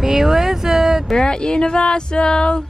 Happy Wizard! We're at Universal!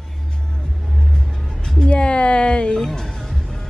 Yay!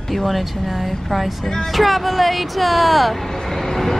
You wanted to know prices. Travelator!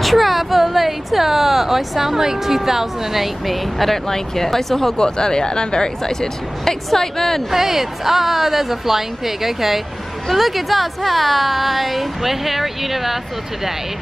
Travelator! Oh, I sound like 2008 me. I don't like it. I saw Hogwarts earlier and I'm very excited. Excitement! Hey, it's, ah, there's a flying pig, okay. But look, it's us, hi! We're here at Universal today.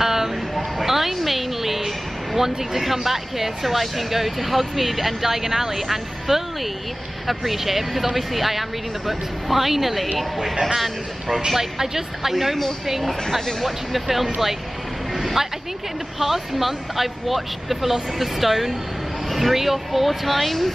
Um, I'm mainly wanting to come back here so I can go to Hogsmeade and Diagon Alley and fully appreciate it because obviously I am reading the books finally. And like I just I know more things. I've been watching the films like I, I think in the past month I've watched The Philosopher's Stone three or four times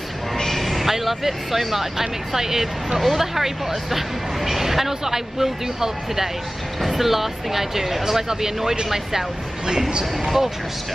I love it so much I'm excited for all the Harry Potter stuff and also I will do Hulk today it's the last thing I do otherwise I'll be annoyed with myself Please oh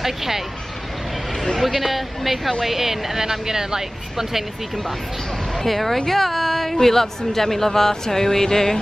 okay we're gonna make our way in and then I'm gonna like spontaneously combust. Here we go. We love some Demi Lovato, we do.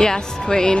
Yes, queen.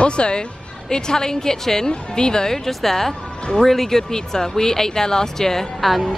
Also, the Italian kitchen, Vivo, just there, really good pizza. We ate there last year and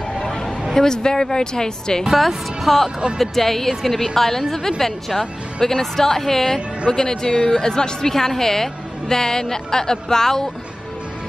it was very, very tasty. First park of the day is gonna be Islands of Adventure. We're gonna start here, we're gonna do as much as we can here, then at about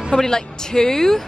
probably like two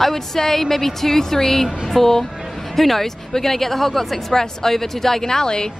I would say maybe two, three, four, who knows. We're gonna get the Hogwarts Express over to Diagon Alley,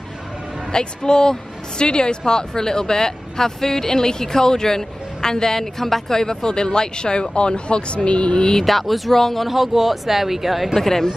explore Studios Park for a little bit, have food in Leaky Cauldron, and then come back over for the light show on Hogsmeade. That was wrong on Hogwarts, there we go. Look at him,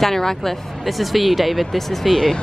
Daniel Radcliffe. This is for you, David, this is for you.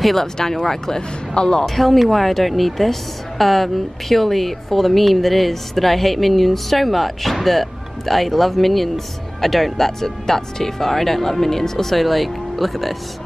He loves Daniel Radcliffe a lot. Tell me why I don't need this. Um, purely for the meme that is that I hate Minions so much that I love Minions. I don't, that's a, that's too far. I don't love Minions. Also, like, look at this.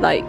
Like,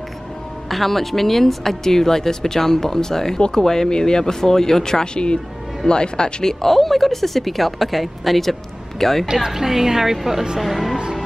how much Minions? I do like those pajama bottoms though. Walk away, Amelia, before your trashy life actually. Oh my god, it's a sippy cup. Okay, I need to go. It's playing Harry Potter songs.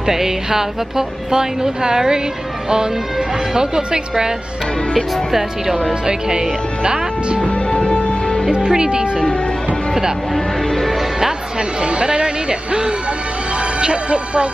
they have a pop vinyl Harry on Hogwarts Express. It's $30. Okay, that is pretty decent for that one. That's tempting, but I don't need it. Checkbook frog.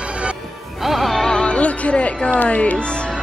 Oh, look at it, guys.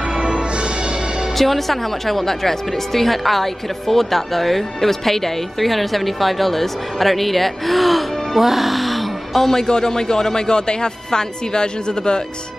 Do you understand how much I want that dress? But it's 300, I could afford that though. It was payday, $375. I don't need it. wow. Oh my God, oh my God, oh my God. They have fancy versions of the books.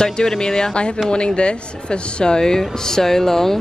Don't do it, Amelia. I have been wanting this for so, so long.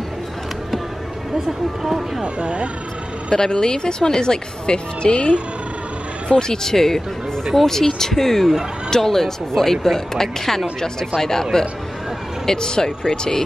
There's a whole park out there. But I believe this one is like 50, 42. $42 for a book. I cannot justify that, but it's so pretty.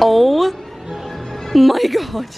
Oh my god.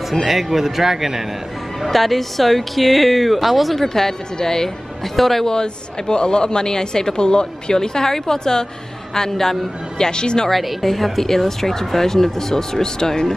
It's an egg with a dragon in it. That is so cute. I wasn't prepared for today. I thought I was. I bought a lot of money. I saved up a lot purely for Harry Potter and um, yeah, she's not ready. They have the illustrated version of the Sorcerer's Stone.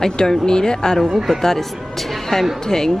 I don't need it at all, but that is tempting.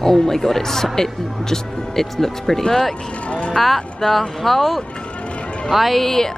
Oh my god, it's it just it looks pretty. Look at the Hulk. I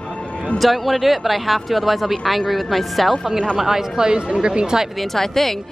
don't want to do it, but I have to, otherwise I'll be angry with myself. I'm gonna have my eyes closed and gripping tight for the entire thing.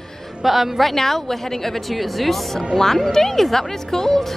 But um, right now, we're heading over to Seuss Landing, is that what it's called?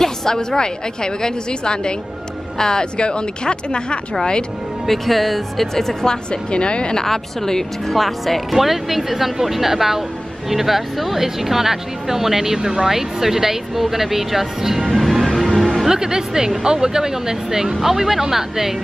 Yes, I was right. Okay, we're going to Seuss Landing uh, to go on the Cat in the Hat ride because it's, it's a classic, you know, an absolute classic. One of the things that's unfortunate about Universal is you can't actually film on any of the rides, so today's more gonna be just look at this thing, oh we're going on this thing, oh we went on that thing,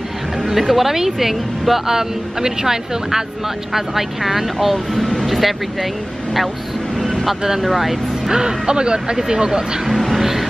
look at what I'm eating. But um, I'm gonna try and film as much as I can of just everything else other than the rides. oh my god, I can see Hogwarts.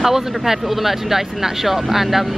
I wasn't prepared for all the merchandise in that shop and um,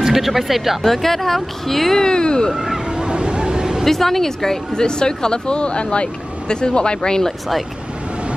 it's a good job I saved up. Look at how cute. This landing is great because it's so colorful and like, this is what my brain looks like.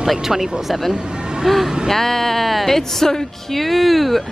Like 24 seven. yeah, it's so cute.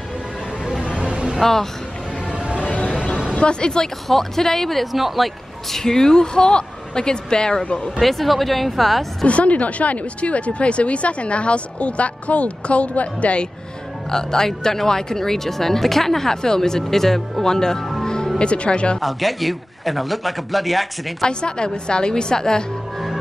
Oh. Plus it's like hot today, but it's not like too hot. Like it's bearable. This is what we're doing first. The sun did not shine, it was too wet to play, so we sat in the house all that cold, cold, wet day. Uh, I don't know why I couldn't read just then. The Cat in the Hat film is a, is a wonder. It's a treasure. I'll get you and I looked like a bloody accident. I sat there with Sally. We sat there,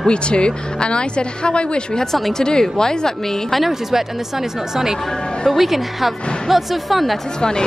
we two, and I said, How I wish we had something to do. Why is that me? I know it is wet and the sun is not sunny, but we can have lots of fun. That is funny.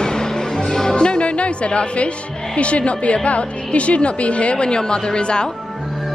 No, no, no, said our fish. He should not be about. He should not be here when your mother is out.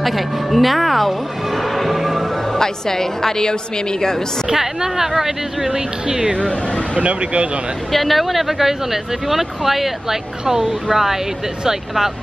Okay, now I say adios, mi amigos. Cat in the Hat ride is really cute. But nobody goes on it. Yeah, no one ever goes on it. So if you want a quiet, like cold ride that's like about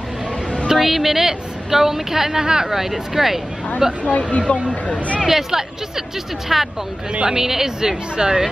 three minutes, go on the Cat in the Hat ride. It's great. but slightly bonkers. yeah, it's like just a, just a tad bonkers. but I mean, it is Zeus, so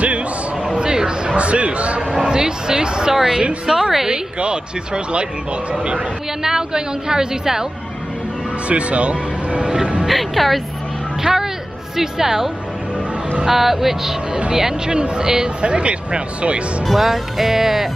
Zeus. Zeus, Zeus. Zeus, Zeus. Sorry, Zeus is sorry. Greek god who throws lightning bolts at people. We are now going on Carousel. Susel. Caras, Carousel, uh, which the entrance is. Technically it's pronounced Sois. Work it.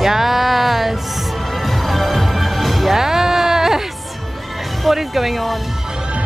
Yes. Yes. What is going on?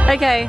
Okay,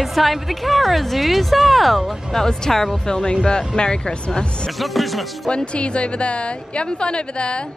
it's time for the carousel. That was terrible filming, but Merry Christmas. It's not Christmas. One tea's over there. You having fun over there?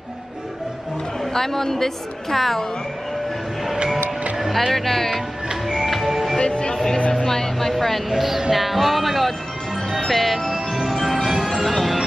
I'm on this cow. I don't know. This is this is my my friend now. Oh my god. Fear.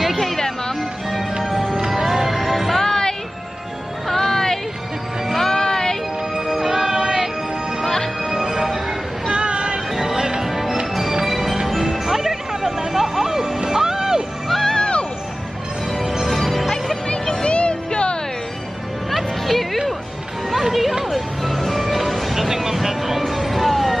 Mum, do yours! I don't think mum has one. Oh,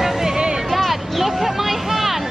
rub it in. Dad, look at my hand!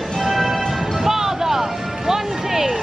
Father! One tea!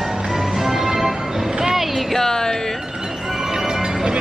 There you go.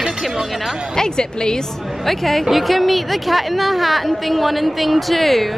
Took him long enough. Exit, please. Okay. You can meet the cat in the hat and thing one and thing two.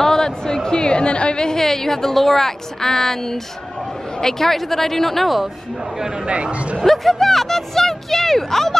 Oh, that's so cute. And then over here you have the Lorax and a character that I do not know of. Going on next. Look at that! That's so cute! Oh my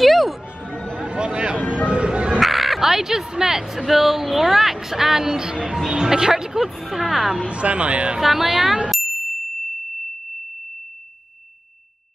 cute! What now? I just met the Lorax and a character called Sam. Sam I am. Sam I am.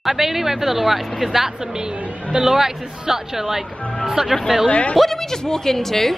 I mainly went for the Lorax because that's a meme. The Lorax is such a like, such a film. What did we just walk into?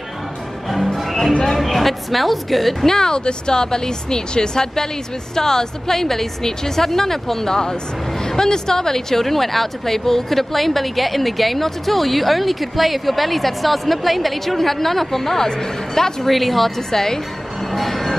It smells good. Now the star belly sneetches had bellies with stars. The plain belly sneetches had none upon theirs. When the star belly children went out to play ball, could a plain belly get in the game? Not at all. You only could play if your bellies had stars, and the plain belly children had none upon theirs. That's really hard to say.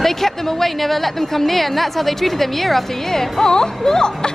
They kept them away, never let them come near, and that's how they treated them year after year. Oh, what?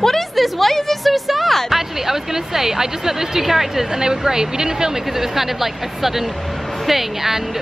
What is this? Why is it so sad? Actually, I was gonna say, I just met those two characters and they were great. We didn't film it because it was kind of like a sudden thing and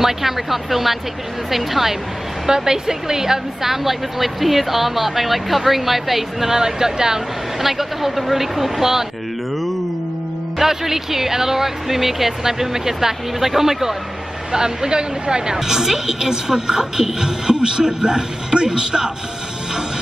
my camera can't film and take pictures at the same time. But basically, um, Sam like was lifting his arm up and like covering my face and then I like ducked down and I got to hold the really cool plant. Hello. That was really cute and the Lorax blew me a kiss and I blew him a kiss back and he was like, oh my god. But um, we're going on this ride now. C is for cookie. Who said that? Please stop.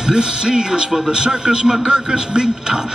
This C is for the Circus McGurkus Big Top.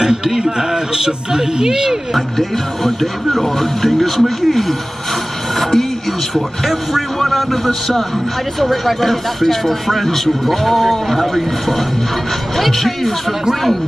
And D adds some dreams. cute. Like Dana or David or Dingus McGee. E is for everyone under the sun. I just saw Rick Ride Rocket, that's F is for friends who are all having fun. G is for green.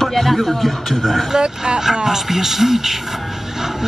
But Yeah, we'll get to that. Look at that. Must be a snitch.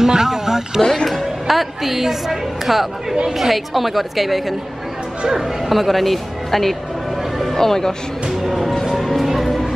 My Now god. Look at these cupcakes. Oh my god, it's gay bacon. Oh my god, I need, I need, oh my gosh.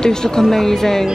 These look amazing.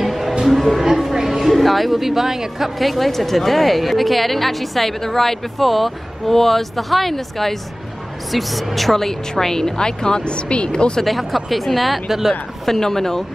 I will be buying a cupcake later today. Okay, I didn't actually say, but the ride before was the High in the Skies Seuss trolley train. I can't speak. Also, they have cupcakes in there that look phenomenal.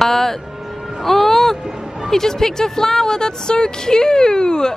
Uh, oh, he just picked a flower. That's so cute.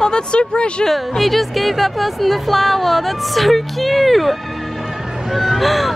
Oh, that's so precious. He just gave that person the flower. That's so cute.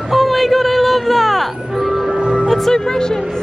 Oh my god, I love that. That's so precious.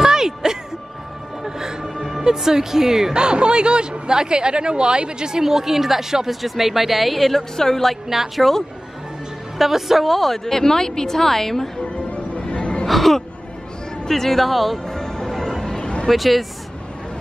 Hi. It's so cute. Oh my gosh. Okay, I don't know why, but just him walking into that shop has just made my day. It looked so like natural. That was so odd. It might be time to do the Hulk, which is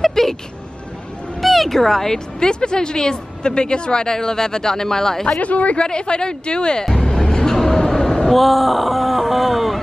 a big, big ride. This potentially is the biggest ride I will have ever done in my life. I just will regret it if I don't do it. Whoa.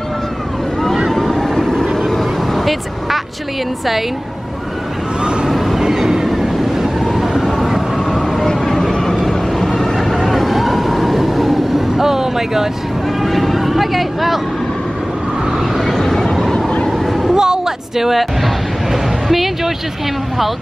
It's actually insane. Oh my god. Okay, well. Well, let's do it. Me and George just came off Hulk.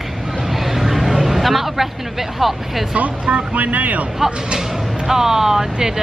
I'm out of breath and a bit hot because Hulk broke my nail. Hot. Oh, didn't.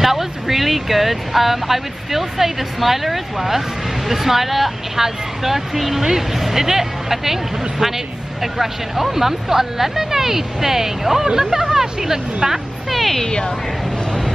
That was really good. Um, I would still say the Smiler is worse. The Smiler has 13 loops, is it? I think. And it's aggression. Oh, Mum's got a lemonade thing. Oh, look at her. She looks fancy.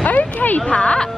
Okay, Pat.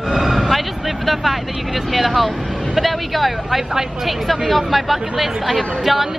I just live for the fact that you can just hear the whole. But there we go. I've, I've ticked something off my bucket list. I have done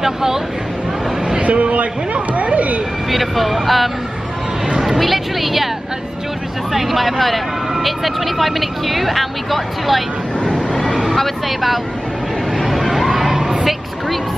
the Hulk. So we were like, we're not ready. Beautiful. Um, we literally, yeah, as George was just saying, you might have heard it. It said 25 minute queue and we got to like, I would say about six groups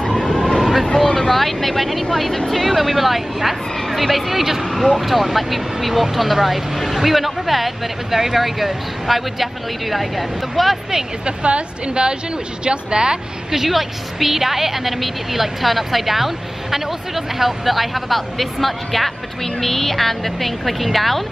before the ride and they went any parties of two and we were like yes so we basically just walked on like we, we walked on the ride we were not prepared but it was very very good I would definitely do that again the worst thing is the first inversion which is just there because you like speed at it and then immediately like turn upside down and it also doesn't help that I have about this much gap between me and the thing clicking down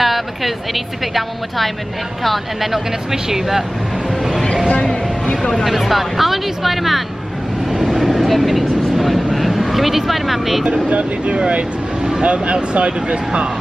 uh, because it needs to click down one more time and it can't and they're not going to squish you but it was fun I want to do Spider-Man 10 minutes of Spider-Man. can we do Spider-Man please of Dudley Do Right um, outside of this park.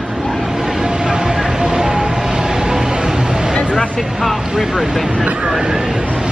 Jurassic Park River Adventure is right there.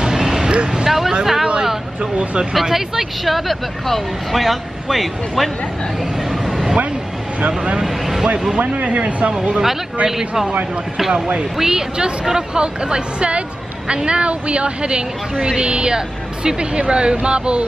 That was I sour like to also try. it tastes like sherbet but cold Wait, uh, wait, when, when, Sherbet lemon? Wait, but when we were here in summer, all the I look really hot. ride like a two-hour wait. We just got off Hulk, as I said, and now we are heading through the uh, superhero Marvel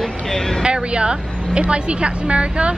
area. If I see Captain America,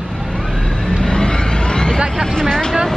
is that Captain America?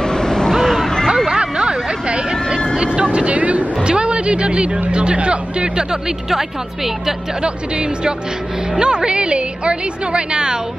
Oh wow, no, okay, it's, it's, it's Doctor Doom. Do I want to do Dudley, doing the d- d- knockout? drop, do, Dudley, I can't speak, Doctor Doom's dropped? Not really, or at least not right now.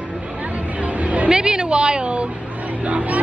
Maybe in a while,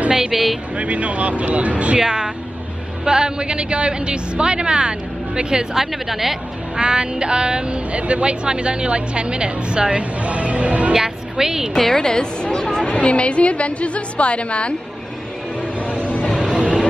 maybe. Maybe not after lunch. Yeah. But um, we're gonna go and do Spider-Man because I've never done it and um, the wait time is only like 10 minutes, so yes, Queen. Here it is, The Amazing Adventures of Spider-Man.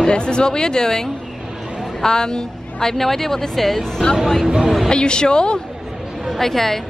This is what we are doing. Um, I have no idea what this is. Are you sure? Okay.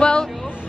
Well,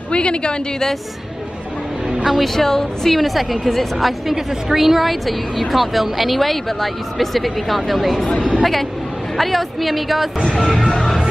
we're gonna go and do this and we shall see you in a second because it's I think it's a screen ride so you, you can't film anyway but like you specifically can't film these. Okay, adios mi amigos.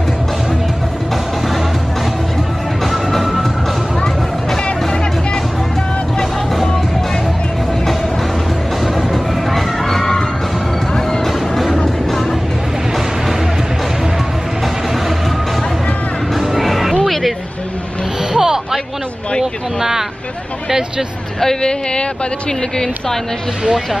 Walk on that. There's just over here by the Toon Lagoon sign. There's just water.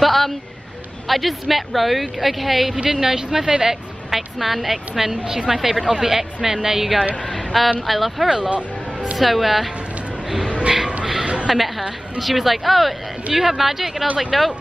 But um, I just met Rogue. Okay, if you didn't know, she's my favorite X X-Man, X-Men. She's my favorite of the X-Men. There you go. Um, I love her a lot. So uh, I met her, and she was like, "Oh, do you have magic?" And I was like, "No,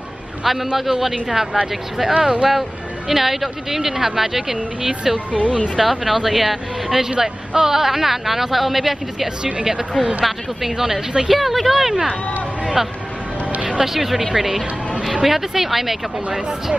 I'm a Muggle wanting to have magic." She was like, "Oh, well." You know, Doctor Doom didn't have magic and he's still cool and stuff. And I was like, yeah. And then she was like, oh, uh, I'm not. And I was like, oh, maybe I can just get a suit and get the cool magical things on it. She's like, yeah, like Iron Man. Oh. Thought she was really pretty. We had the same eye makeup almost.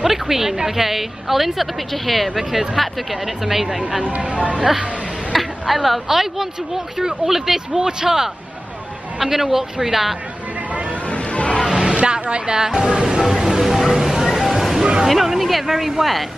What a queen, okay? I'll insert the picture here because Pat took it and it's amazing. And I love. I want to walk through all of this water. I'm gonna walk through that. That right there. You're not going to get very wet.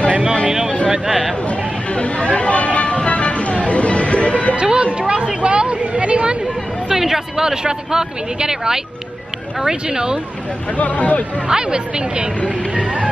Hey mum, you know what's right there? Towards Jurassic World? Anyone? It's not even Jurassic World. world of Jurassic Park with me. You get it right. Original. I was thinking,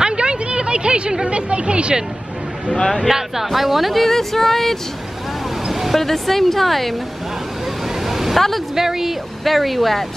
I'm going to need a vacation from this vacation. Uh, yeah. That's us. I want to do this ride, but at the same time, that looks very, very wet.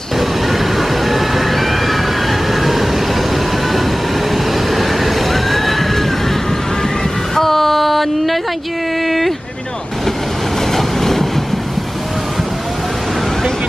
Oh, no thank you.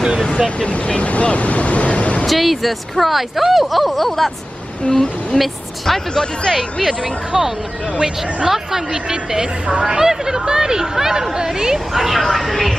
Maybe not. I think you need a second change of clothes. Jesus Christ. Oh, oh, oh, that's m- missed. I forgot to say, we are doing Kong, which last time we did this, oh, there's a little birdie. Hi, little birdie.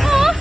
Aw.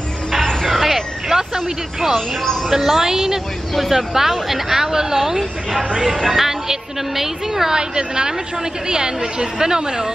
Okay, last time we did Kong, the line was about an hour long, and it's an amazing ride. There's an animatronic at the end, which is phenomenal.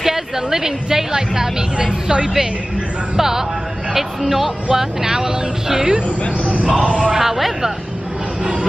Scares the living daylights out of me because it's so big, but it's not worth an hour long queue. However,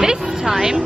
this time,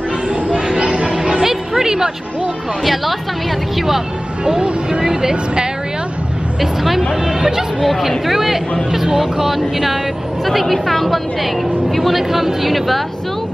it's pretty much walk on. Yeah, last time we had to queue up all through this area. This time, we're just walking through it, just walk on, you know. So I think we found one thing. If you want to come to Universal,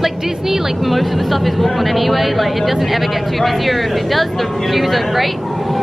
like Disney, like most of the stuff is walk on anyway. Like it doesn't ever get too busy, or if it does, the queues are great.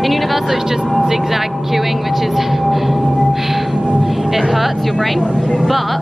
In Universal, it's just zigzag queuing, which is it hurts your brain. But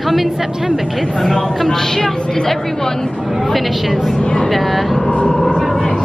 come in September, kids. Come just as everyone finishes their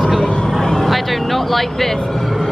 school. I do not like this.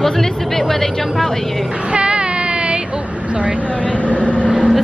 Wasn't this the bit where they jump out at you? Hey! Oh, sorry.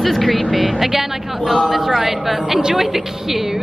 This is creepy. Again, I can't film this ride, but enjoy the queue.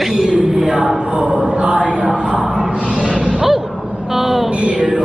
oh! Oh, fear.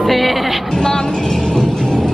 Mum,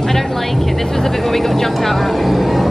I don't like it. This was the bit where we got jumped out at.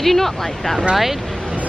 I do not like that ride.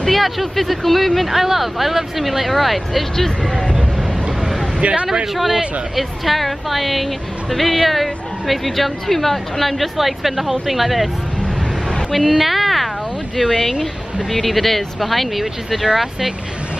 The actual physical movement I love. I love simulator rides. It's just the Yeah, with animatronic is terrifying. The video makes me jump too much and I'm just like spend the whole thing like this. We're now doing the beauty that is behind me, which is the Jurassic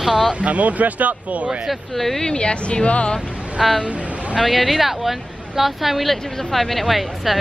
Park I'm all dressed up for water it. flume. Yes, you are. Um, and we're gonna do that one. Last time we looked, it was a five minute wait, so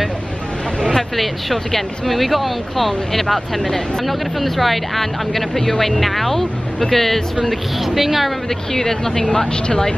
hopefully it's short again. Because I mean, we got Hong Kong in about 10 minutes. I'm not gonna film this ride and I'm gonna put you away now because from the thing I remember the queue, there's nothing much to like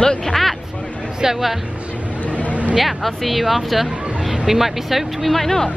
look at. So uh, yeah, I'll see you after. We might be soaked, we might not.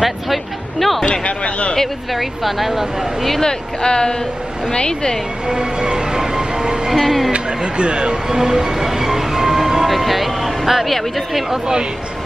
Let's hope not. Billy, how do I look? It was very fun, I love it. You look uh, amazing. Girl. okay. Uh, yeah, we just came off of...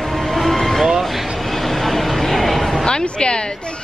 I'm scared. I'm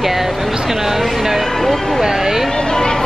scared. I'm just gonna, you know, walk away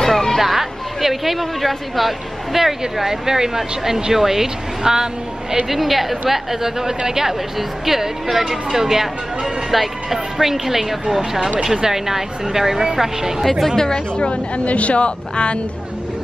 from that. Yeah, we came off of Jurassic Park. Very good ride. Very much enjoyed. Um, it didn't get as wet as I thought it was gonna get, which is good, but I did still get like a sprinkling of water, which was very nice and very refreshing. It's like the restaurant and the shop and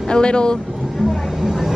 a little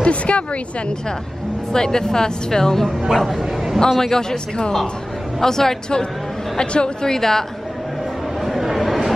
discovery center. It's like the first film. Well. Oh my gosh, it's cold. Oh, sorry, I talked, I talked through that.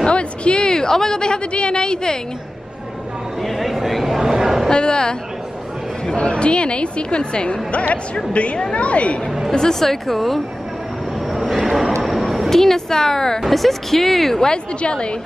Oh, it's cute. Oh my god, they have the DNA thing DNA thing. over there. DNA sequencing. That's your DNA. This is so cool. Dinosaur. This is cute. Where's the jelly?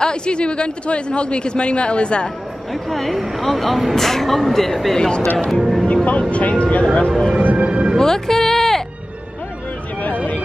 Uh, excuse me, we're going to the toilets in Hogsmeade because Moaning Myrtle is there. Okay, I'll, I'll, I'll hold it a bit longer. You can't chain together restaurants. Look at it! Kind of ruins the immersion.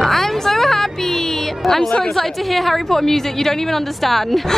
I'm so happy! Oh, I'm so excited to hear Harry Potter music, you don't even understand.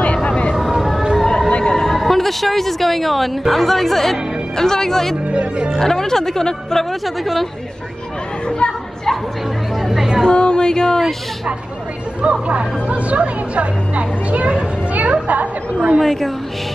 They might have it at Legoland. One of the shows is going on. I'm so excited. I'm so excited. I don't want to turn the corner, but I want to turn the corner. Oh my gosh. Oh my gosh.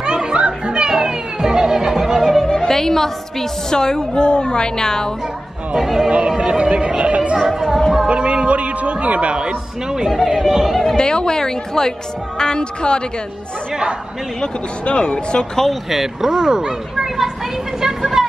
They must be so warm right now. Oh, oh, big lads. What do you mean? What are you talking about? It's snowing here. They are wearing cloaks and cardigans. Yeah, Millie, look at the snow. It's so cold here. Brrr. very much, ladies and gentlemen.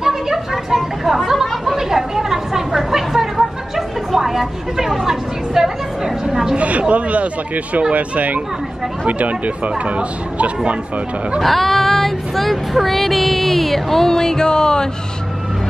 Now we do have to return to the car. So before we go, we have enough time for a quick photograph of just the choir. If anyone would like to do so in the spirit of magical Well, that was like a short way of saying we don't do photos, just one photo. Ah, it's so pretty. Oh my gosh.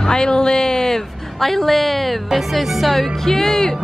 I live. I live. This is so cute.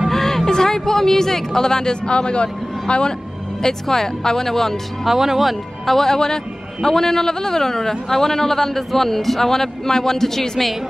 It's Harry Potter music. Ollivanders. Oh my god. I want. It's quiet. I want a wand. I want a wand. I want. I want a. I want an Ollivander. I want an Ollivander's wand. I want a, my wand to choose me.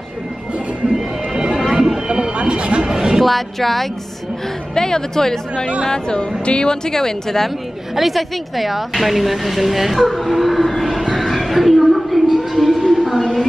Gladrags. They are the toilets of Moaning Myrtle. Do you want to go into them? At least I think they are. Moaning Myrtle's in here. But you're not to tease me, are you?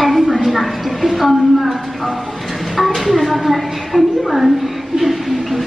Everybody likes to pick on Myrtle. I've never hurt anyone, just a little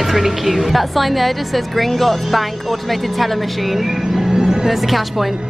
It's really cute. That sign there just says Gringotts Bank Automated Teller Machine. And There's the cash point.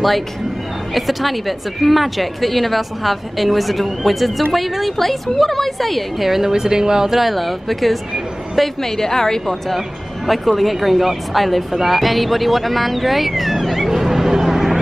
Like, it's the tiny bits of magic that Universal have in Wizard of, Wizards of Waverly Place. What am I saying? Here in the Wizarding world that I love because they've made it Harry Potter by calling it Gringotts. I live for that. Anybody want a mandrake?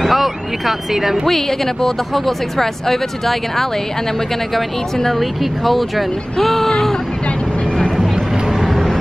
Oh, you can't see them. We are going to board the Hogwarts Express over to Diagon Alley and then we're going to go and eat in the Leaky Cauldron.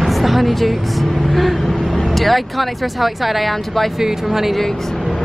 It's the Honeydukes. I can't express how excited I am to buy food from Honeydukes.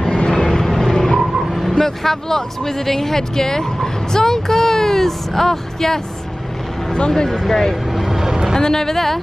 Milk Havelock's wizarding headgear. Zonkos! Oh, yes. Zonkos is great. And then over there,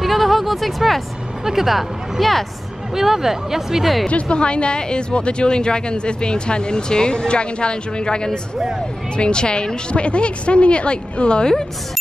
you got the Hogwarts Express. Look at that. Yes, we love it. Yes, we do. Just behind there is what the Dueling Dragons is being turned into. Dragon Challenge Dueling Dragons. It's being changed. Wait, are they extending it like loads?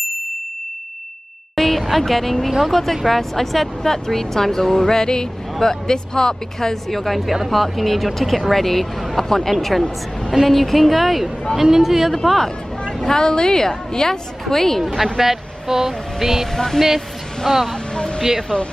Are getting the Hogwarts Express. I've said that three times already, but this part, because you're going to the other park, you need your ticket ready upon entrance. And then you can go and into the other park. Hallelujah. Yes, Queen. I'm prepared for the mist. Oh, beautiful.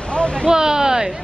Whoa.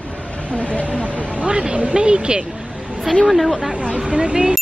What are they making? Does anyone know what that ride's gonna be?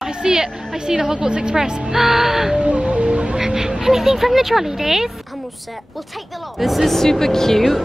I see it. I see the Hogwarts Express. Anything from the trolley days? I'm all set. We'll take the lot. This is super cute.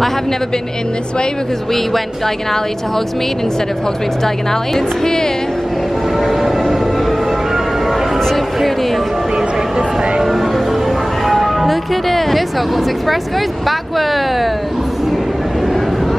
I have never been in this way because we went Diagon Alley to Hogsmeade instead of Hogsmeade to Diagon Alley. It's here. It's so pretty. Look at it. This Hogwarts Express goes backwards.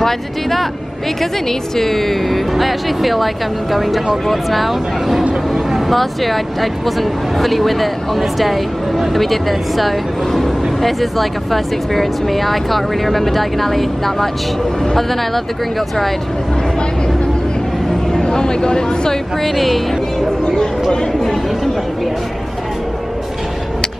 Why does it do that? Because it needs to. I actually feel like I'm going to Hogwarts now. Last year I, I wasn't fully with it on this day that we did this, so this is like a first experience for me. I can't really remember Diagon Alley that much, other than I love the Gringotts ride. Oh my god, it's so pretty.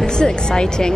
This is exciting.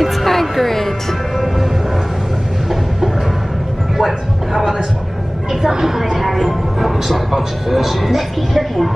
It's Hagrid. Wait, how about this one? It's occupied, Harry. Looks like a bunch of fursuits. Let's keep looking.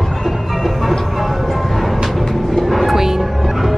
Queen.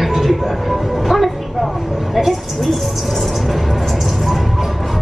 You have to do that? Honestly, Ron, they're just sweet.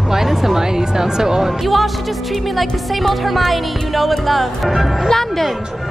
Why does Hermione sound so odd? You all should just treat me like the same old Hermione you know and love. London.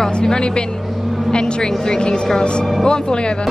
Cross. We've only been entering through King's Cross. Oh, I'm falling over.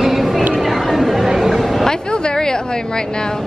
I feel very at home right now.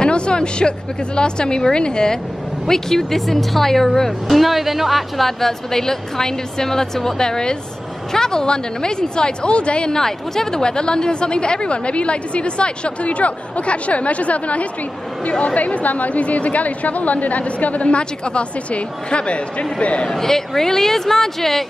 And also I'm shook because the last time we were in here, we queued this entire room. No, they're not actual adverts, but they look kind of similar to what there is. Travel London, amazing sights all day and night. Whatever the weather, London has something for everyone. Maybe you like to see the sights, shop till you drop, or catch a show, immerse yourself in our history through our famous landmarks, museums and galleries. Travel London and discover the magic of our city. Crabbears, ginger bear. It really is magic.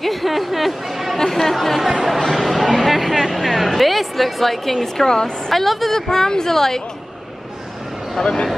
this looks like King's Cross. I love that the prams are like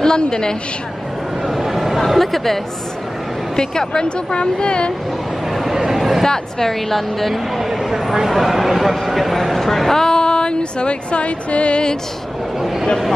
Londonish. Look at this. Pick up rental prams here. That's very London. Oh, I'm so excited.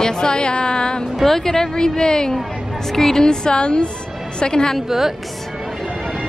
Yes, I am. Look at everything. Screed and Sons, secondhand books.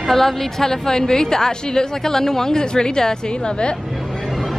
A lovely telephone booth that actually looks like a London one because it's really dirty. Love it.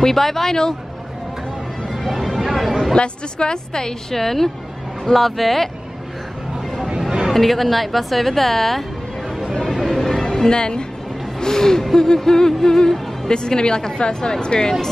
We buy vinyl. Leicester Square Station. Love it. And you got the night bus over there. And then this is going to be like a first time experience.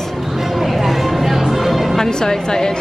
I'm so excited.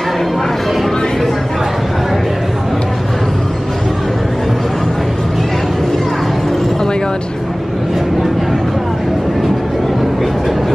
Oh my god.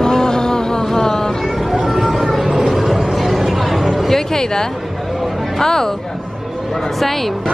Oh. You okay there? Oh. Same.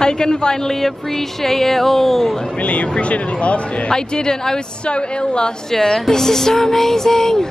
I can finally appreciate it all. Really, you appreciated it last year. I didn't. I was so ill last year. This is so amazing.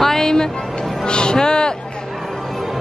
I'm shook.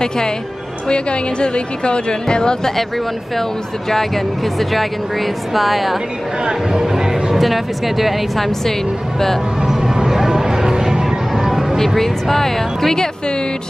Okay, we are going into the Leaky Cauldron. I love that everyone films the dragon because the dragon breathes fire. Don't know if it's going to do it anytime soon, but he breathes fire. Can we get food?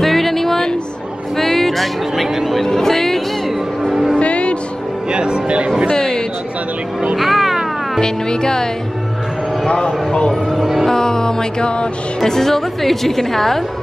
Food, anyone? Food? Dragons make the noise. Food? Food? Yes, Kelly. Food. Outside the leaky cauldron. In we go. Ah. Oh my gosh. This is all the food you can have. Oh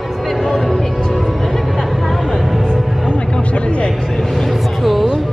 my gosh, what is It's cool.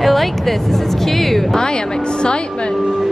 I like this. This is cute. I am excitement.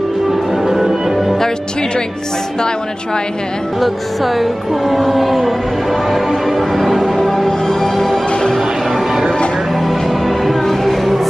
There is two drinks that I want to try here. Looks so cool.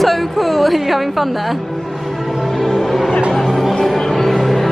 So cool. Are you having fun there?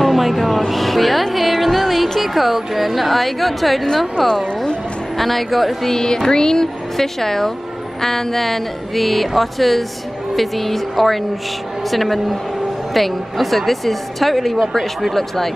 Oh my gosh. We are here in the leaky cauldron. I got toad in the hole and I got the green fish ale and then the otter's fizzy orange cinnamon thing. Also, this is totally what British food looks like.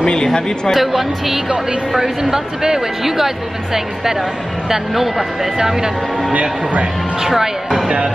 Amelia, have you tried? So one tea got the frozen butterbeer, which you guys have all been saying is better than normal butterbeer. So I'm gonna yeah, correct. try it. Dad,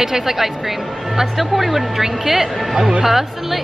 It tastes like ice cream. I still probably wouldn't drink it I would. personally.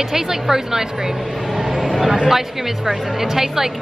It tastes like frozen ice cream. Ice cream is frozen. It tastes like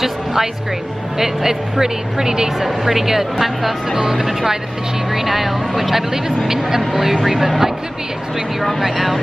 just ice cream. It's, it's pretty, pretty decent, pretty good. I'm first of all gonna try the fishy green ale, which I believe is mint and blueberry, but I could be extremely wrong right now.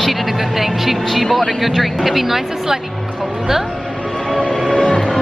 She did a good thing. She she bought a good drink. It'd be nicer slightly colder.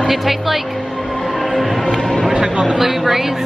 It tastes like blueberries.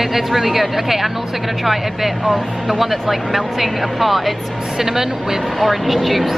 It, it's really good. Okay, I'm also gonna try a bit of the one that's like melting apart. It's cinnamon with orange juice.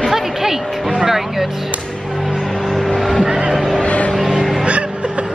It's like a cake. Very good.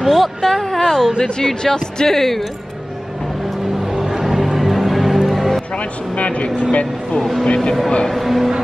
What the hell did you just do? Tried some magic to bend the fork, but it didn't work.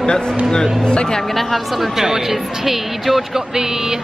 That's no. Okay, I'm gonna have some of Okay. George's tea. George got the.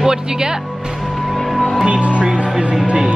What did you get? Peach tree fizzing tea.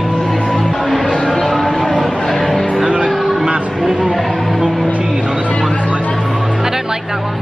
And a mass oval oval cheese on this one slice of tomato. I don't like that one.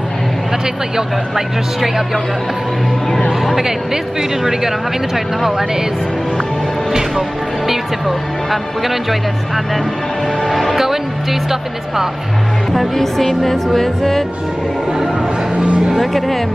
That tastes like yogurt, like just straight up yogurt. okay, this food is really good. I'm having the toad in the hole and it is beautiful, beautiful. Um, we're gonna enjoy this and then go and do stuff in this park. Have you seen this wizard? Look at him.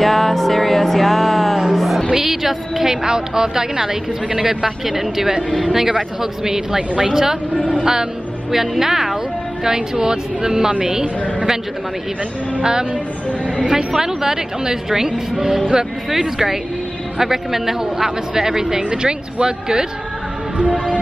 Yeah, serious, yes. We just came out of Diagon Alley because we're gonna go back in and do it and then go back to Hogsmeade like later. Um, we are now going towards the Mummy, Revenge of the Mummy even. Um, my final verdict on those drinks, the the food was great. I recommend the whole atmosphere, everything. The drinks were good,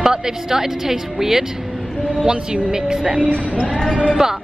but they've started to taste weird once you mix them. But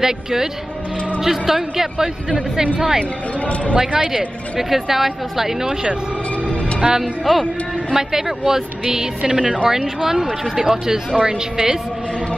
they're good. Just don't get both of them at the same time, like I did, because now I feel slightly nauseous. Um, oh, my favorite was the cinnamon and orange one, which was the Otter's Orange Fizz.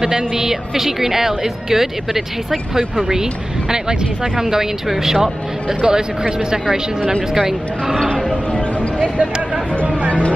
But then the fishy green ale is good, but it tastes like potpourri, and it like tastes like I'm going into a shop that's got loads of Christmas decorations, and I'm just going.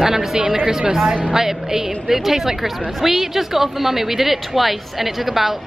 And I'm just eating the Christmas. I, eating, it tastes like Christmas. We just got off the mummy. We did it twice, and it took about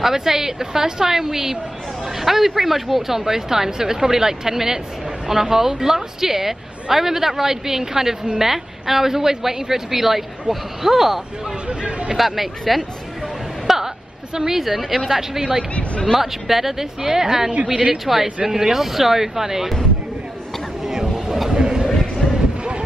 I would say the first time we, I mean we pretty much walked on both times, so it was probably like 10 minutes on a whole. Last year, I remember that ride being kind of meh, and I was always waiting for it to be like, wahaha, if that makes sense. But, for some reason, it was actually like much better this year, and we did it twice it because it was so funny.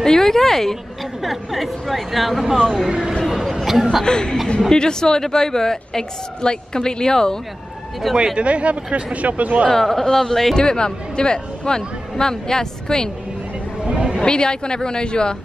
Are you okay? it's right down the hole. You just swallowed a boba, ex like completely whole. Oh, wait, do they have a Christmas shop as well? Oh, lovely. Do it, mum. Do it. Come on. Mum, yes, queen. Be the icon everyone knows you are.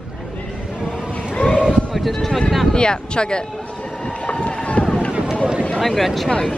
Or just chug that. Yeah, chug it. I'm going to choke.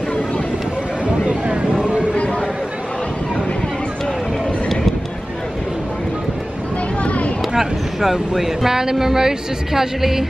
That's so weird. Marilyn Monroe's just casually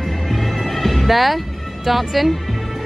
there, dancing.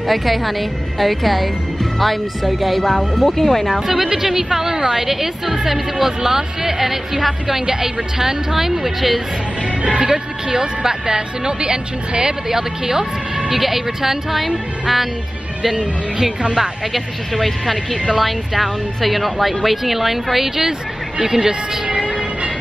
Okay, honey. Okay. I'm so gay. Wow. I'm walking away now. So with the Jimmy Fallon ride, it is still the same as it was last year, and it's you have to go and get a return time, which is if you go to the kiosk back there, so not the entrance here, but the other kiosk, you get a return time, and then you can come back. I guess it's just a way to kind of keep the lines down, so you're not like waiting in line for ages. You can just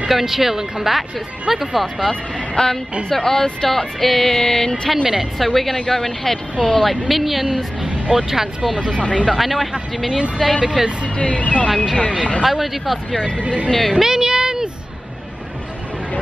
go and chill and come back. So it's like a fast pass. Um, so ours starts in 10 minutes. So we're gonna go and head for like Minions or Transformers or something. But I know I have to do Minions today because I'm trash. I want to do Fast and Furious because it's new. Minions!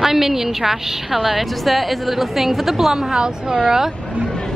I'm Minion trash. Hello. Just there is a little thing for the Blumhouse horror.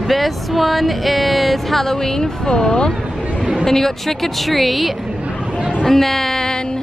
This one is Halloween 4. Then you got Trick or Treat. And then,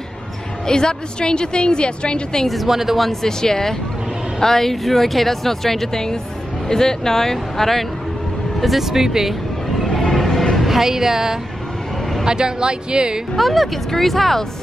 is that the Stranger Things? Yeah, Stranger Things is one of the ones this year. Uh, okay, that's not Stranger Things. Is it? No, I don't. This is Spoopy. Hey there. I don't like you. Oh look, it's Gru's house.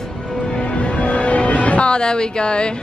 Oh, there we go.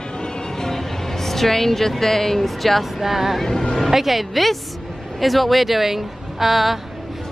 Stranger Things just there. Okay, this is what we're doing. Uh,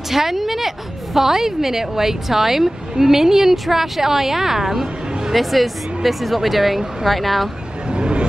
10 minute, 5 minute wait time. Minion trash I am. This is this is what we're doing right now.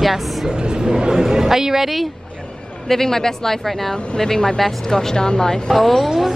Yes. Are you ready? Living my best life right now. Living my best gosh darn life. Oh.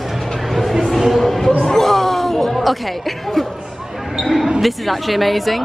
Whoa. Okay. this is actually amazing.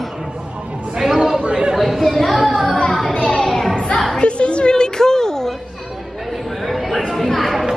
This is really cool.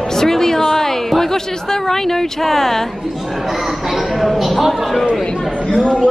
It's really high. Oh my gosh, it's the rhino chair.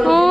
Oh.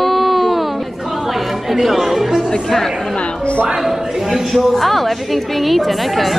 A dog, a cat, and a mouse. Oh, everything's being eaten. Okay.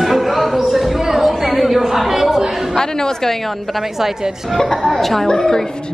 I don't know what's going on, but I'm excited. Child-proofed.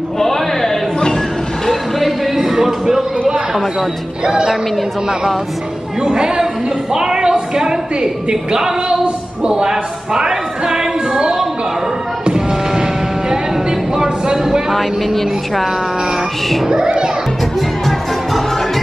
Oh my god, there are minions on that vase. You have the Files guarantee. The goggles will last five times longer than the person I'm minion trash.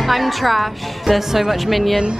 I'm trash. There's so much minion.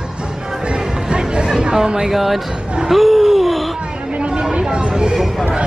Oh my god.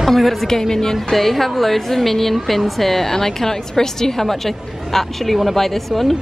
Oh my god, it's a gay minion. They have loads of minion pins here and I cannot express to you how much I actually want to buy this one.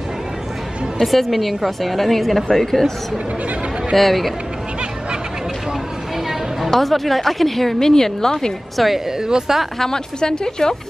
It says Minion Crossing. I don't think it's going to focus. There we go. I was about to be like, I can hear a minion laughing. Sorry, uh, what's that? How much percentage off?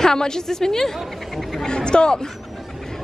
How much is this minion? Stop.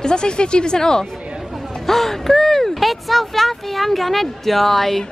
Does that say 50% off? Gru! It's so fluffy, I'm gonna die.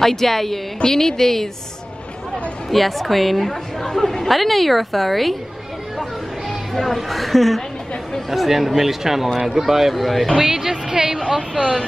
I dare you. You need these. Yes, queen. I didn't know you were a furry. That's the end of Millie's channel now. Goodbye, everybody. We just came off of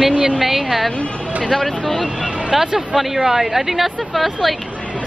Minion Mayhem. Is that what it's called? That's a funny ride. I think that's the first like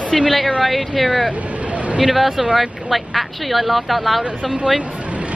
simulator ride here at Universal where I've like actually like laughed out loud at some points.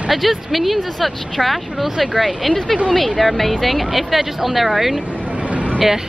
I just, Minions are such trash but also great. In Me, they're amazing. If they're just on their own, yeah.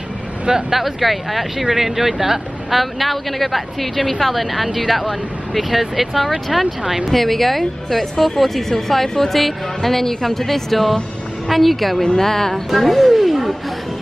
But that was great. I actually really enjoyed that. Um, now we're gonna go back to Jimmy Fallon and do that one because it's our return time. Here we go. So it's 4.40 till 5.40 and then you come to this door and you go in there. Ooh,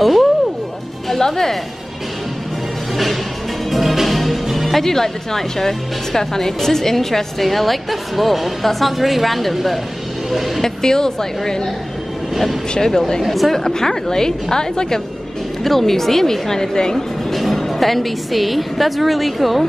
Ooh. I love it. I do like the Tonight Show. It's quite funny. This is interesting. I like the floor. That sounds really random, but it feels like we're in a show building. So apparently, uh, it's like a little museum-y kind of thing. The NBC. That's really cool.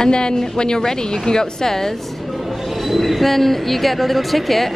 And then when you're ready, you can go upstairs. Then you get a little ticket.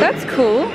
That's cool.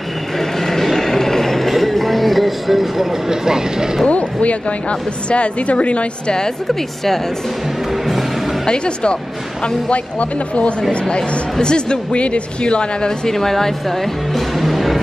Oh, we are going up the stairs. These are really nice stairs. Look at these stairs. I need to stop. I'm like loving the floors in this place. This is the weirdest queue line I've ever seen in my life though.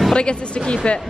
But I guess it's to keep it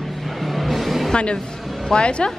kind of quieter.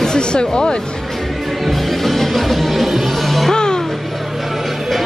This is so odd.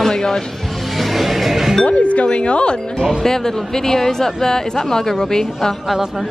oh my god. What is going on? They have little videos up there. Is that Margot Robbie? Oh, I love her.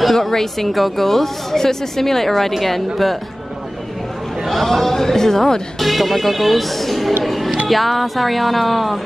We've got racing goggles. So it's a simulator ride again, but this is odd. Got my goggles. Yes, Ariana.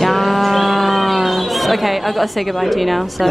Yes. Okay, I've got to say goodbye to you now, so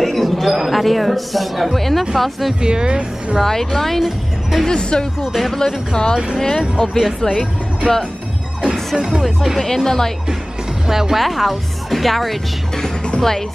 adios. We're in the Fast and Furious ride line. This is so cool. They have a load of cars in here, obviously, but so cool. It's like we're in the like their warehouse, garage place.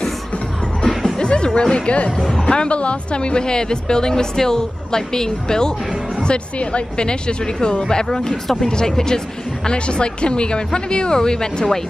This is really good. I remember last time we were here, this building was still like being built. So to see it like finished is really cool. But everyone keeps stopping to take pictures and it's just like, can we go in front of you or are we meant to wait?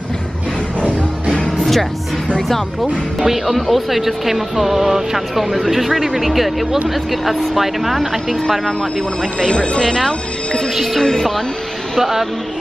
Stress, for example. We um, also just came off of Transformers, which was really, really good. It wasn't as good as Spider-Man. I think Spider-Man might be one of my favorites here now because it was just so fun. But um,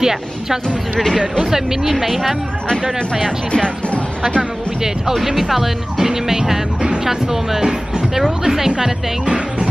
yeah, Transformers was really good. Also Minion Mayhem, I don't know if I actually said, I can't remember what we did. Oh, Jimmy Fallon, Minion Mayhem, Transformers, they're all the same kind of thing.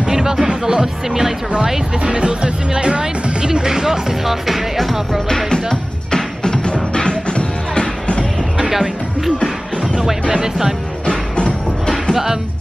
Universal has a lot of simulator rides, this one is also a simulator ride. Even Gringotts is half simulator, half roller coaster. I'm going. Not waiting for them this time. But um,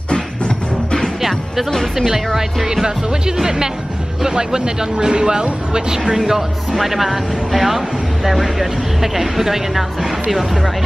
yeah, there's a lot of simulator rides here at Universal, which is a bit meh but like when they're done really well, which Gringotts, Spider-Man, they are, they're really good. Okay, we're going in now, so I'll see you after the ride.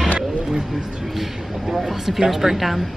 Fast and Furious broke down.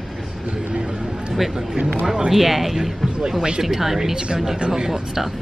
We're, yay. We're wasting time, we need to go and do the Hogwarts stuff.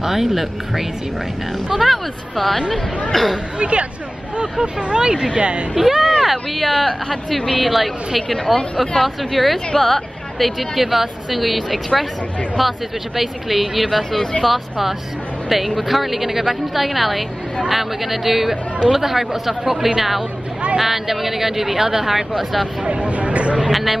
I look crazy right now. Well that was fun. we get to walk off a ride again. Yeah, we uh, had to be like taken off of Fast and Furious, but they did give us single-use express passes, which are basically Universal's fast pass thing. We're currently going to go back into Diagon Alley and we're going to do all of the Harry Potter stuff properly now and then we're going to go and do the other Harry Potter stuff and then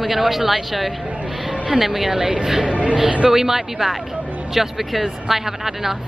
we're going to watch the light show and then we're going to leave. But we might be back just because I haven't had enough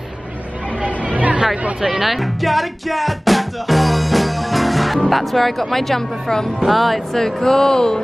Harry Potter, you know? Gotta get back to home. That's where I got my jumper from. Oh, it's so cool.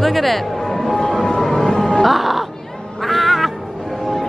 Look at it. Ah! Ah!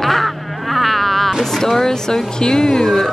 Ah! The store is so cute.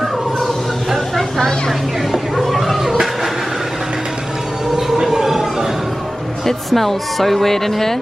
It smells so weird in here.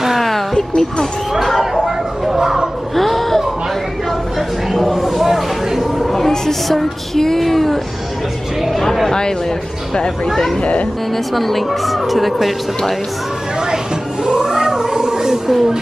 Wow. Pygmy Puff. this is so cute. I live for everything here. And this one links to the Quidditch supplies. So cool.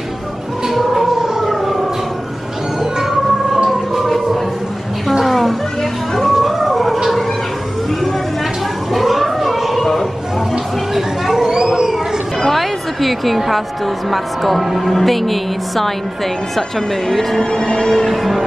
Why is the Puking Pastilles mascot thingy, sign thing, such a mood?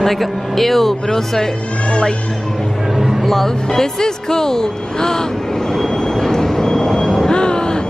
Like, ill, but also, like, love. This is cool.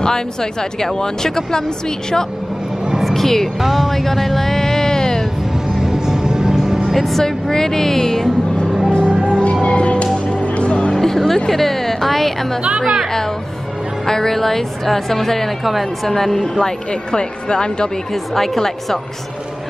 I'm so excited to get one. Sugar Plum Sweet Shop. It's cute. Oh my god, I live. It's so pretty. Look at it. I am a free elf. I realised uh, someone said it in the comments and then like it clicked that I'm Dobby because I collect socks.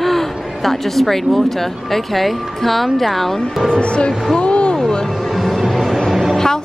that just sprayed water. Okay, calm down. This is so cool.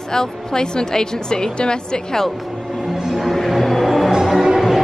House Elf Placement Agency, Domestic Help.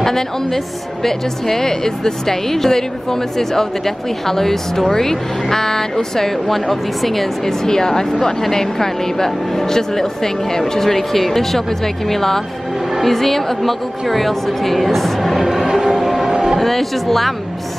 And then on this bit just here is the stage. So they do performances of the Deathly Hallows story and also one of the singers is here. I've forgotten her name currently but she does a little thing here which is really cute. This shop is making me laugh. Museum of Muggle Curiosities. And then it's just lamps.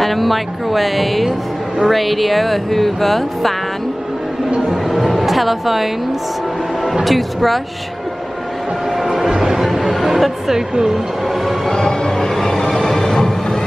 And a microwave, a radio, a hoover, fan, telephones, toothbrush. That's so cool.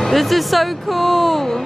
This is so cool.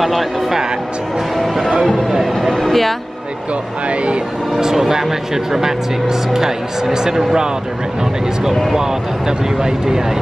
I like the fact that over there Yeah. they've got a sort of amateur dramatics case and instead of RADA written on it, it's got WADA, W-A-D-A.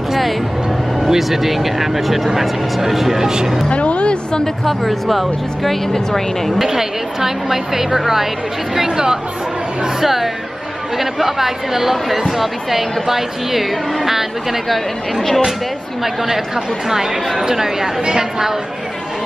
Okay. Wizarding Amateur Dramatic Association. This is undercover as well, which is great if it's raining. Okay, it's time for my favourite ride, which is Gringotts. So, we're gonna put our bags in the lockers, so I'll be saying goodbye to you, and we're gonna go and enjoy this. We might go on it a couple times, don't know yet, depends how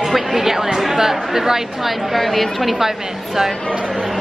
quick we get on it, but the ride time currently is 25 minutes, so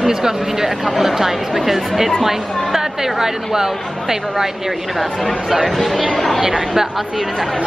fingers crossed we can do it a couple of times, because it's my third favourite ride in the world, favourite ride here at Universal, so, you know, but I'll see you in a second.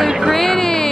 So pretty!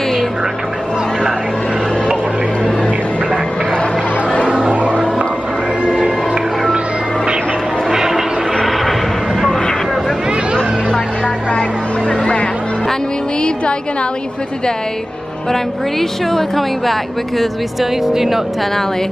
And we leave Diagon Alley for today, but I'm pretty sure we're coming back because we still need to do Knockturn Alley.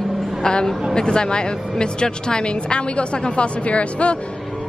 Um, because I might have misjudged timings and we got stuck on Fast and Furious for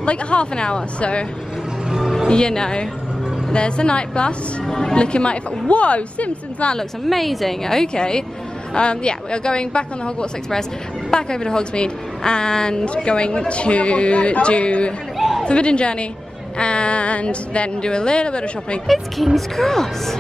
like half an hour, so you know. There's the Knight Bus, looking mighty Whoa, Simpsons Land looks amazing, okay. Um, yeah, we are going back on the Hogwarts Express, back over to Hogsmeade, and going to do Forbidden Journey, and then do a little bit of shopping. It's King's Cross.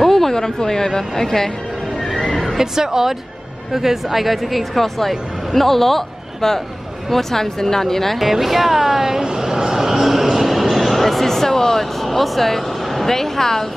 Oh my god, I'm falling over. Okay. It's so odd because I go to King's Cross like not a lot, but more times than none, you know. Here we go. This is so odd. Also, they have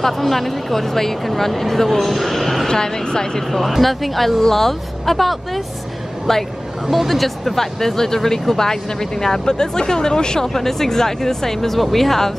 platform nine and three quarters where you can run into the wall, which I'm excited for. Another thing I love about this, like more than just the fact there's loads of really cool bags and everything there, but there's like a little shop and it's exactly the same as what we have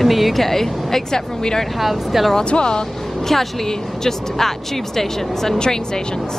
in the UK, except from we don't have Stella Artois casually just at tube stations and train stations.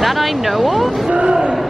That I know of.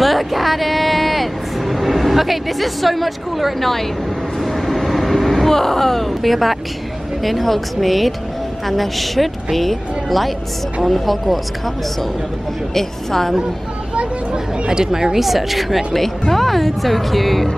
Look at it! Okay, this is so much cooler at night. Whoa! We are back in Hogsmeade and there should be lights on Hogwarts Castle if um, I did my research correctly. Oh, it's so cute.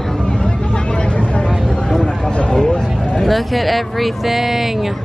Look at everything.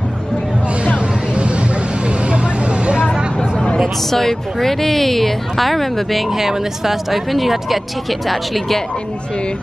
It's so pretty. I remember being here when this first opened. You had to get a ticket to actually get into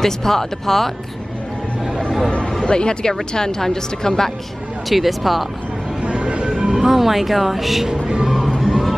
this part of the park. Like you had to get return time just to come back to this part. Oh my gosh.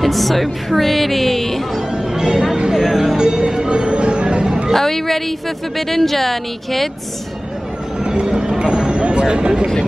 It's so pretty. Are we ready for Forbidden Journey, kids?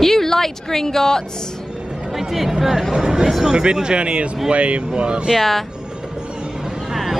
You liked Gringotts. I did, but this one's Forbidden worse. Journey is way worse. Yeah.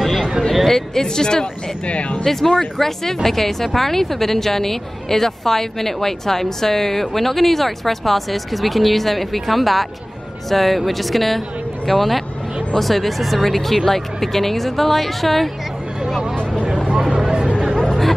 It, it's just a, it- it's more aggressive. Okay, so apparently Forbidden Journey is a five minute wait time. So we're not gonna use our express passes because we can use them if we come back. So we're just gonna go on it. Also, this is a really cute like beginnings of the light show.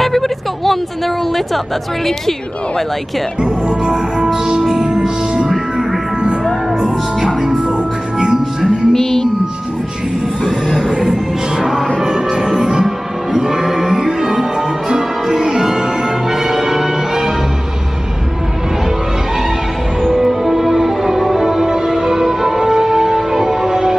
Everybody's got wands and they're all lit up. That's really cute. Oh, I like it.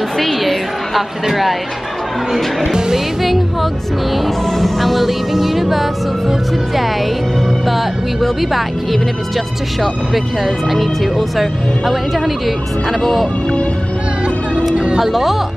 We'll see you after the ride. We're leaving Hogsmeade and we're leaving Universal for today, but we will be back even if it's just to shop because I need to. Also, I went into Honeydukes and I bought a lot,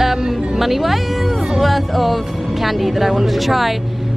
um, money wise, worth of candy that I wanted to try.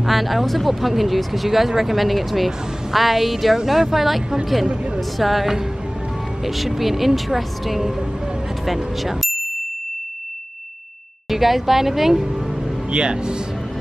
And I also bought pumpkin juice because you guys are recommending it to me. I don't know if I like pumpkin, so it should be an interesting adventure. Did you guys buy anything? Yes.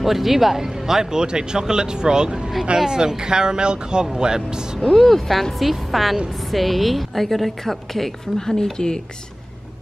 What did you buy? I bought a chocolate frog and Yay. some caramel cobwebs. Ooh, fancy, fancy. I got a cupcake from Honeydukes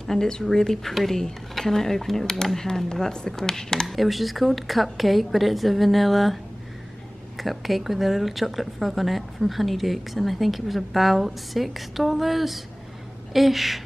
and it's really pretty. Can I open it with one hand? That's the question. It was just called Cupcake, but it's a vanilla cupcake with a little chocolate frog on it from Honeydukes and I think it was about $6-ish.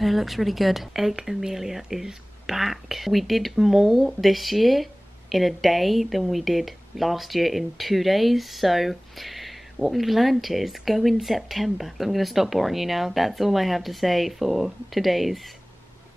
It looks really good. Egg Amelia is back. We did more this year in a day than we did last year in two days, so what we've learned is go in September. I'm to stop boring you now. That's all I have to say for today's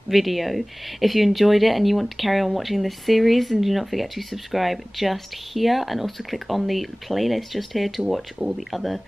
video. If you enjoyed it and you want to carry on watching this series, then do not forget to subscribe just here and also click on the playlist just here to watch all the other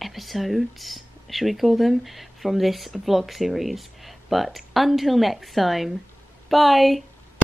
episodes, should we call them, from this vlog series. But until next time, bye!